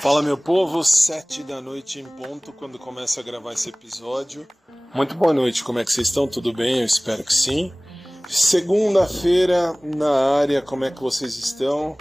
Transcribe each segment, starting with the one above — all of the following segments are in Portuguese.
Fala meu povo, sete da noite em ponto quando começa a gravar esse episódio. Muito boa noite, como é que vocês estão? Tudo bem? Eu espero que sim. Segunda-feira na área, como é que vocês estão?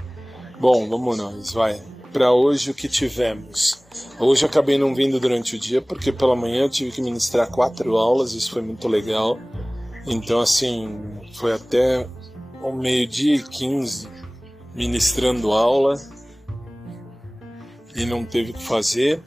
Bom, vamos nós, vai. Para hoje o que tivemos? Hoje acabei não vindo durante o dia porque pela manhã eu tive que ministrar quatro aulas, isso foi muito legal. Então assim, foi até o meio-dia e quinze ministrando aula e não teve o que fazer.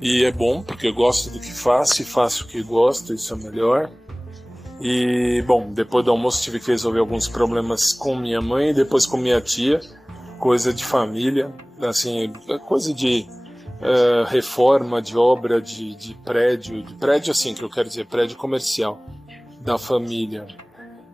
E é bom, porque gosto do que faço e faço o que gosto, isso é melhor. E, bom, depois do almoço tive que resolver alguns problemas com minha mãe e depois com minha tia, coisa de família, assim, coisa de uh, reforma, de obra, de, de prédio, de prédio assim, que eu quero dizer, prédio comercial da família.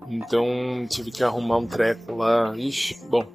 Então tive que arrumar um treco lá, ixi, bom,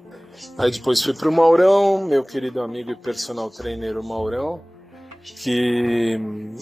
Aí depois fui pro Maurão, meu querido amigo e personal trainer, o Maurão, que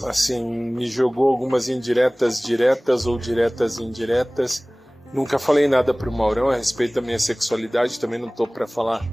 assim me jogou algumas indiretas diretas ou diretas indiretas. Nunca falei nada pro Maurão a respeito da minha sexualidade, também não tô para falar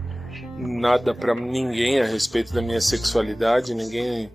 nada para ninguém a respeito da minha sexualidade, ninguém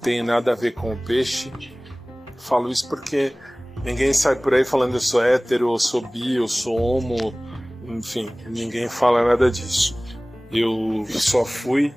tem nada a ver com o peixe. Falo isso porque ninguém sai por aí falando eu sou hétero, eu sou bi, eu sou homo, enfim, ninguém fala nada disso. Eu só fui.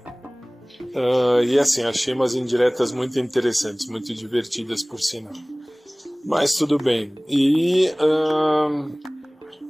Uh, e assim, achei umas indiretas muito interessantes, muito divertidas por sinal. Mas tudo bem. E uh,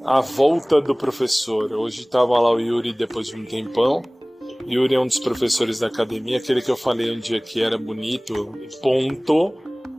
a volta do professor. Hoje estava lá o Yuri depois de um tempão. Yuri é um dos professores da academia, aquele que eu falei um dia que era bonito, ponto,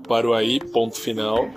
para o aí, ponto final.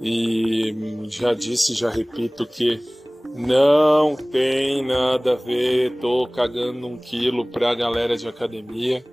E hum, já disse, já repito que não tem nada a ver, tô cagando um quilo pra galera de academia.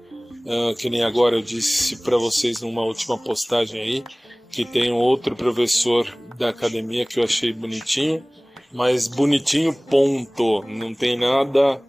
Uh, que nem agora eu disse para vocês numa última postagem aí, que tem outro professor da academia que eu achei bonitinho, mas bonitinho ponto, não tem nada,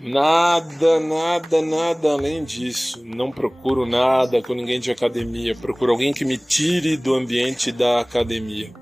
nada, nada, nada além disso. Não procuro nada com ninguém de academia, procuro alguém que me tire do ambiente da academia.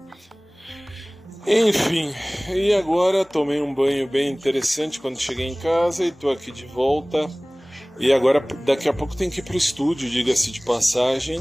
Enfim, e agora tomei um banho bem interessante quando cheguei em casa e tô aqui de volta. E agora daqui a pouco tem que ir pro estúdio, diga-se de passagem,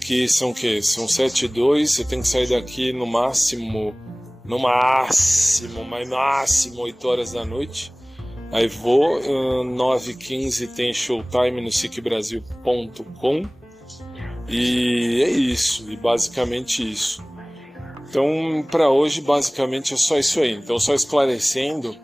que são que são 7 e 2, você tem que sair daqui no máximo, no máximo, mas máximo 8 horas da noite. Aí vou, uh, 9 h 15 tem showtime no sicbrasil.com. E é isso, e basicamente isso. Então, para hoje, basicamente é só isso aí. Então, só esclarecendo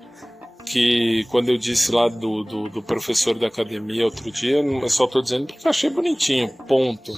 que quando eu disse lá do, do, do professor da academia outro dia, eu só estou dizendo porque achei bonitinho, ponto.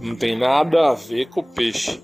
Não tem nada a ver com o peixe.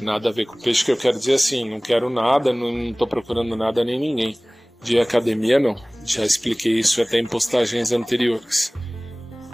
Nada a ver com o peixe, que eu quero dizer assim, não quero nada, não estou procurando nada nem ninguém. De academia, não. Já expliquei isso até em postagens anteriores.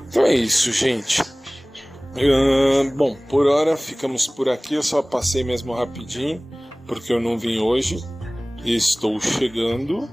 Então é isso, gente. Bom, por hora ficamos por aqui. Eu só passei mesmo rapidinho, porque eu não vim hoje. Estou chegando.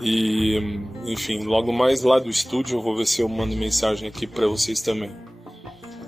E, enfim, logo mais lá do estúdio eu vou ver se eu mando mensagem aqui para vocês também.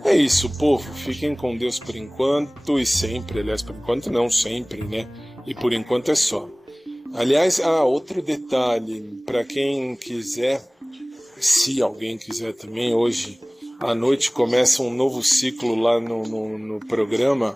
É isso, povo. Fiquem com Deus por enquanto e sempre. Aliás, por enquanto não, sempre, né? E por enquanto é só. Aliás, ah, outro detalhe. Para quem quiser, se alguém quiser também, hoje à noite começa um novo ciclo lá no, no, no programa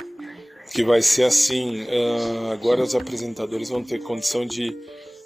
que vai ser assim. Uh, agora os apresentadores vão ter condição de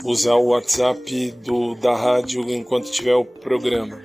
usar o WhatsApp do, da rádio enquanto tiver o programa.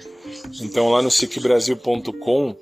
Então lá no sicbrasil.com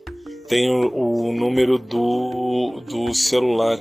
tem o, o, número do, do celular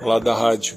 lá da rádio.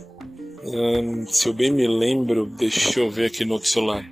Um, se eu bem me lembro, deixa eu ver aqui no outro celular.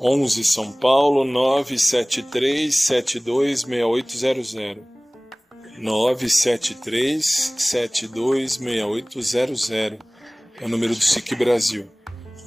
11 São Paulo 973 72 6800 973 72 6800 é o número do SIC Brasil.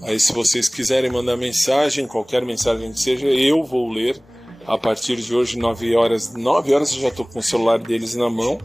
Aí se vocês quiserem mandar mensagem, qualquer mensagem que seja, eu vou ler a partir de hoje 9 horas, 9 horas eu já estou com o celular deles na mão.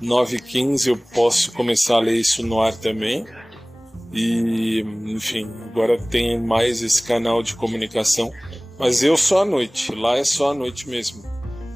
9 h 15 eu posso começar a ler isso no ar também. E, enfim, agora tem mais esse canal de comunicação. Mas eu só à noite, lá é só à noite mesmo.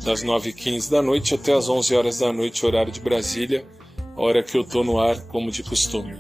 Das 9h15 da noite até as 11 horas da noite, horário de Brasília, hora que eu tô no ar, como de costume.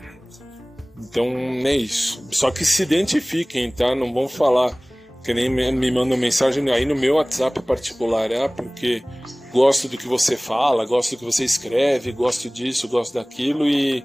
Então é isso. Só que se identifiquem, tá? Não vão falar que nem me mandam mensagem aí no meu WhatsApp particular, ah, porque gosto do que você fala, gosto do que você escreve, gosto disso, gosto daquilo e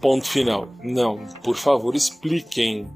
ponto final. Não, por favor, expliquem,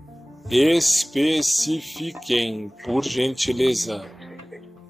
especifiquem, por gentileza.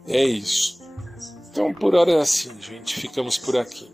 É isso. Então, por hora é assim, gente. Ficamos por aqui.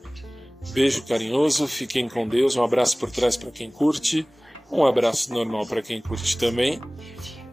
Beijo carinhoso, fiquem com Deus. Um abraço por trás para quem curte, um abraço normal para quem curte também.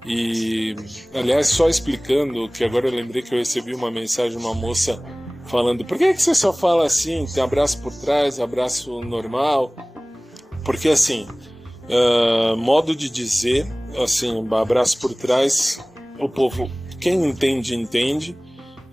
E, aliás, só explicando que agora eu lembrei que eu recebi uma mensagem de uma moça falando: por que, que você só fala assim? Tem abraço por trás, abraço normal? Porque, assim, uh, modo de dizer, assim, abraço por trás, o povo, quem entende, entende.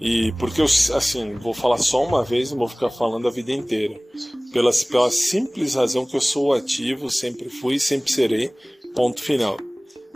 E porque eu, assim, vou falar só uma vez, não vou ficar falando a vida inteira. Pela, pela simples razão que eu sou ativo, sempre fui e sempre serei, ponto final.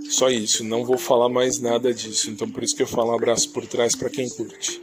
Só isso, não vou falar mais nada disso. Então por isso que eu falo um abraço por trás para quem curte.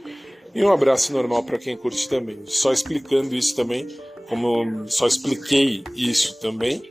E um abraço normal para quem curte também. Só explicando isso também, como só expliquei isso também,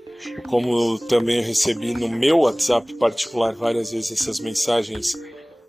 como também eu recebi no meu WhatsApp particular várias vezes essas mensagens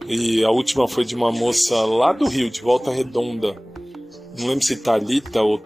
e a última foi de uma moça lá do Rio, de Volta Redonda. Não lembro se Talita ou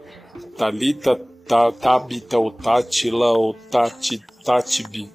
Talita, ta, Tabita ou Tatila ou Tati, Tatibi.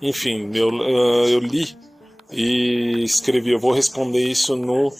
Enfim, eu, uh, eu li e escrevi. Eu vou responder isso no,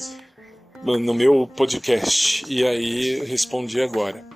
no meu podcast. E aí respondi agora.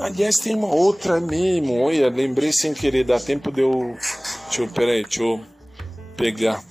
Aliás, tem uma outra mesmo. Olha, lembrei sem querer. Dá tempo de eu. Deixa eu. Peraí, deixa eu pegar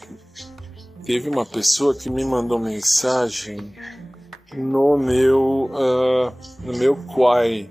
teve uma pessoa que me mandou mensagem no meu uh, no meu Quai.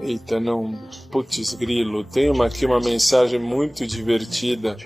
Eita, não. Putz, grilo. Tem uma, aqui uma mensagem muito divertida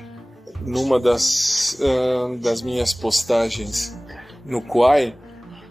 numa das, uh, das minhas postagens no Quai.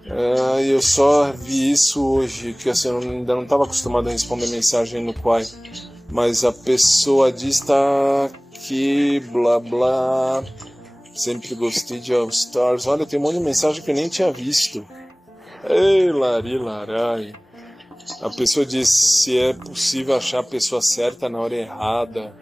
Uh, eu só vi isso hoje, que assim, eu ainda não estava acostumado a responder mensagem no Quai. Mas a pessoa diz tá aqui, blá blá. Sempre gostei de All Stars. Olha, tem um monte de mensagem que eu nem tinha visto. Ei, Lari Larai. A pessoa diz se é possível achar a pessoa certa na hora errada.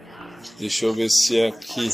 Deixa eu ver se é aqui.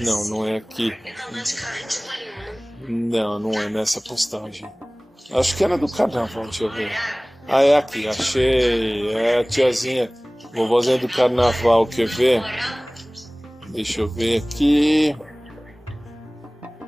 Não, não é aqui. Não, não é nessa postagem. Acho que era do carnaval, deixa eu ver. Ah, é aqui, achei. É a tiazinha, vovozinha do carnaval, quer ver? Deixa eu ver aqui.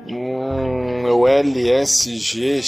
Hum, o LSGX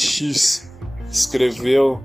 escreveu: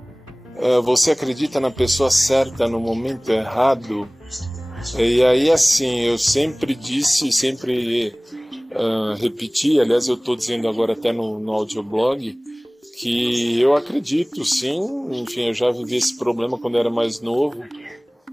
uh, Você acredita na pessoa certa no momento errado? E aí, assim, eu sempre disse, sempre uh, repeti, aliás, eu estou dizendo agora até no, no audioblog, que eu acredito sim, enfim, eu já vivi esse problema quando era mais novo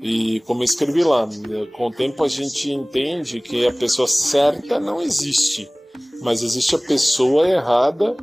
e como eu escrevi lá, com o tempo a gente entende que a pessoa certa não existe, mas existe a pessoa errada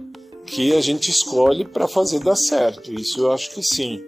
que a gente escolhe para fazer dar certo. Isso eu acho que sim.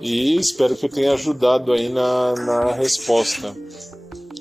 E espero que eu tenha ajudado aí na, na resposta,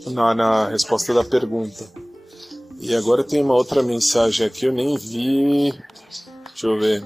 na, na resposta da pergunta. E agora tem uma outra mensagem aqui, eu nem vi. Deixa eu ver.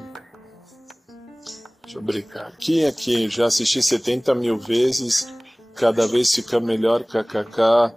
Deixa eu brincar. Aqui, aqui, já assisti 70 mil vezes, cada vez fica melhor, kkk.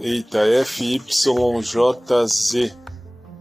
Eita, FYJZ.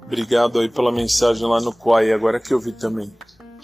Obrigado aí pela mensagem lá no Quai, agora que eu vi também.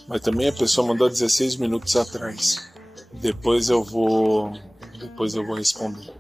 Mas também a pessoa mandou 16 minutos atrás. Depois eu vou. Depois eu vou responder.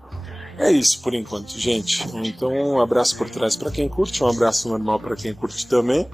É isso por enquanto, gente. Então, um abraço por trás para quem curte, um abraço normal para quem curte também.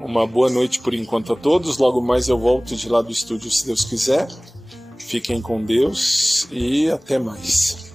Uma boa noite por enquanto a todos. Logo mais eu volto de lá do estúdio se Deus quiser. Fiquem com Deus e até mais.